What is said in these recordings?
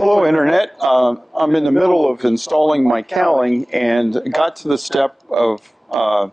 Hello, Internet. Uh, I'm in the middle of installing my cowling and got to the step of uh,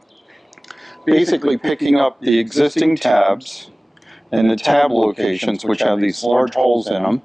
basically picking up the existing tabs and the tab locations, which have these large holes in them,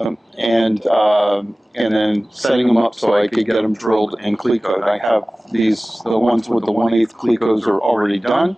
um, and uh, and then setting them up so I could get them drilled in Clecoed. I have these, the ones with the 1 8 Clecos are already done.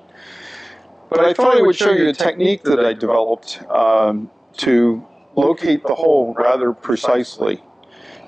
But I thought I would show you a technique that I developed um, to locate the hole rather precisely.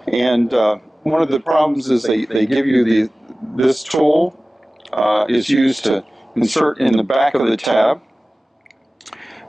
And uh, one of the problems is they, they give you the this tool uh, is used to insert in the back of the tab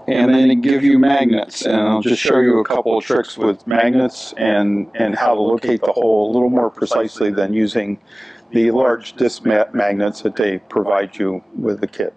and then they give you magnets and I'll just show you a couple of tricks with magnets and, and how to locate the hole a little more precisely than using the large disc ma magnets that they provide you with the kit.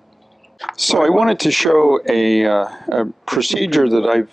So I wanted to show a, uh, a procedure that I've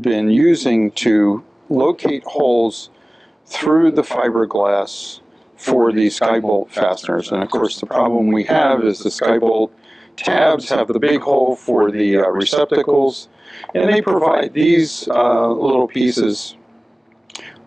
been using to locate holes through the fiberglass for the skybolt fasteners. And of course, the problem we have is the skybolt tabs have the big hole for the uh, receptacles, and they provide these uh, little pieces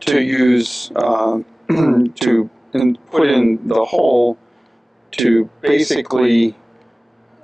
to use uh, to put in the hole to basically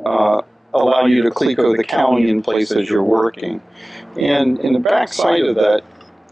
uh, allow you to Cleco the cowling in place as you're working. And in the back side of that,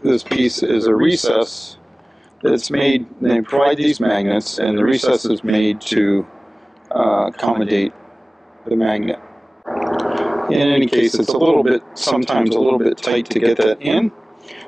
this piece is a recess that's made, they provide these magnets, and the recess is made to uh, accommodate the magnet. In any case, it's a little bit, sometimes a little bit tight to get that in.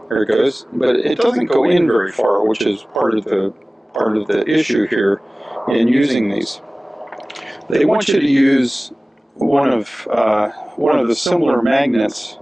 There it goes. But it doesn't go in very far, which is part of the part of the issue here in using these. They want you to use one of uh, one of the similar magnets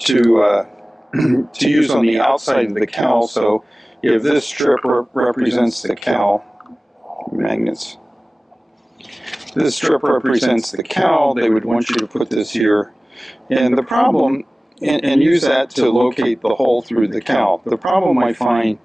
to uh, to use on the outside of the cowl. So if this strip represents the cowl magnets, this strip represents the cowl. They would want you to put this here, and the problem and, and use that to locate the hole through the cowl. The problem I find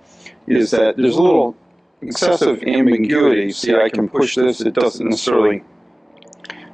is that there's a little excessive ambiguity. See, I can push this; it doesn't necessarily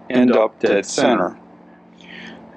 end up dead center.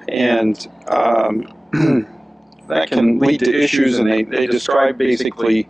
And um, that can lead to issues, and they, they describe basically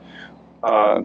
uh,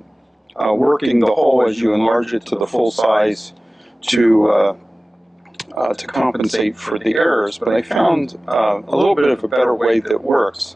uh, working the hole as you enlarge it to the full size to uh, uh to compensate for the errors. But I found uh, a little bit of a better way that works.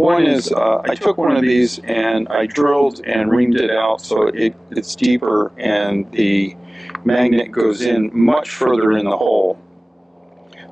One is uh, I took one of these and I drilled and reamed it out so it, it's deeper and the magnet goes in much further in the hole.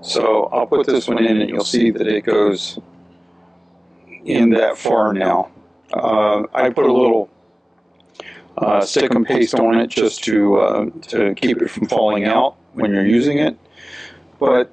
So I'll put this one in and you'll see that it goes in that far now. Uh, I put a little uh, stick and paste on it just to, uh, to keep it from falling out when you're using it. But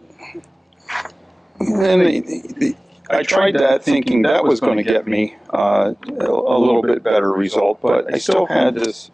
then the, the, I tried that thinking that was going to get me uh, a little bit better result, but I still had this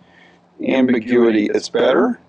ambiguity. It's better,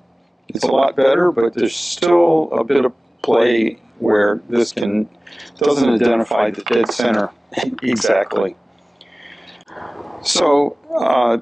it's a lot better, but there's still a bit of play where this can doesn't identify the dead center exactly. So uh,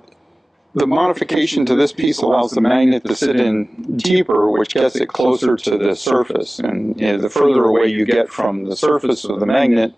the modification to this piece allows the magnet to sit in deeper, which gets it closer to the surface. And you know, the further away you get from the surface of the magnet,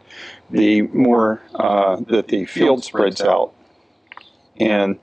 the more uh, that the field spreads out. And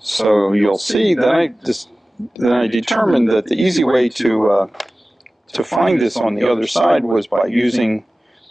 so you'll see that I just then I determined that the easy way to uh, to find this on the other side was by using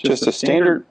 just a standard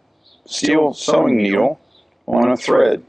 steel sewing needle on a thread,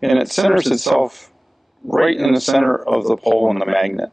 and it centers itself right in the center of the pole and the magnet.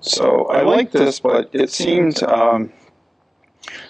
So I like this, but it seemed, um,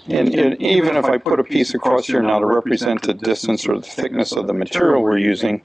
and, and, even if I put a piece across here now to represent the distance or the thickness of the material we're using,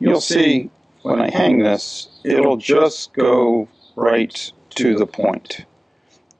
you'll see when I hang this, it'll just go right to the point.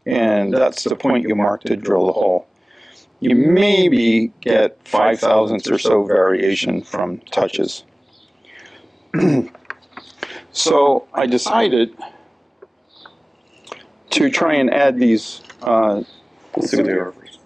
And that's the point you mark to drill the hole. You maybe get five thousandths or so variation from touches. so I decided to try and add these uh,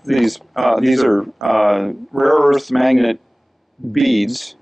these uh, these are uh, rare earth magnet beads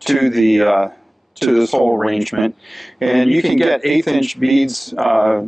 to the uh, to this whole arrangement, and you can get eighth inch beads uh,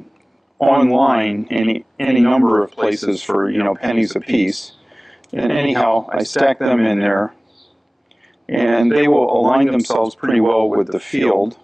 online any any number of places for you know pennies a piece, And anyhow, I stack them in there and they will align themselves pretty well with the field.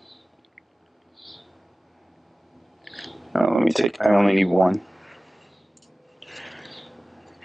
Uh, let me take, I only need one.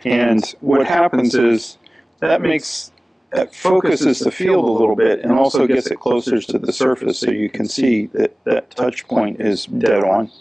And what happens is that makes, that focuses the field a little bit and also gets it closer to the surface so you can see that that touch point is dead on.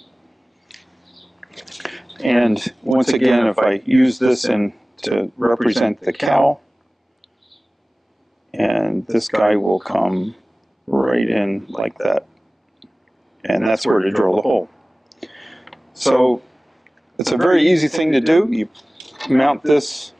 And once again, if I use this in to represent the cowl, and this guy will come right in like that. And that's where to drill the hole. So it's a very easy thing to do. You mount this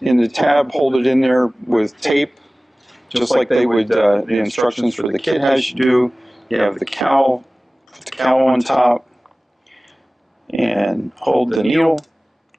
in the tab, hold it in there with tape, just like they would, uh, the instructions for the kit has you do. You have the cowl, put the cowl on top, and hold the needle.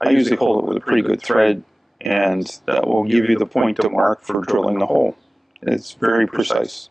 I usually hold it with a pretty good thread and that will give you the point to mark for drilling the hole. It's very precise.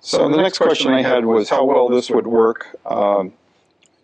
So the next question I had was how well this would work um,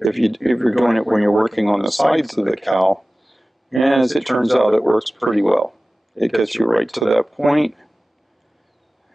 if, you, if you're doing it when you're working on the sides of the cowl. And as it turns out, it works pretty well. It gets you right to that point.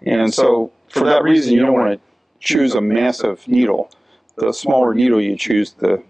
And so for that reason, you don't want to choose a massive needle. The smaller needle you choose, the,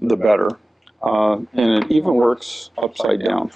the better. Uh, and it even works upside down.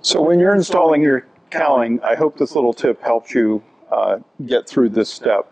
So when you're installing your cowling, I hope this little tip helps you uh, get through this step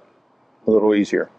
a little easier.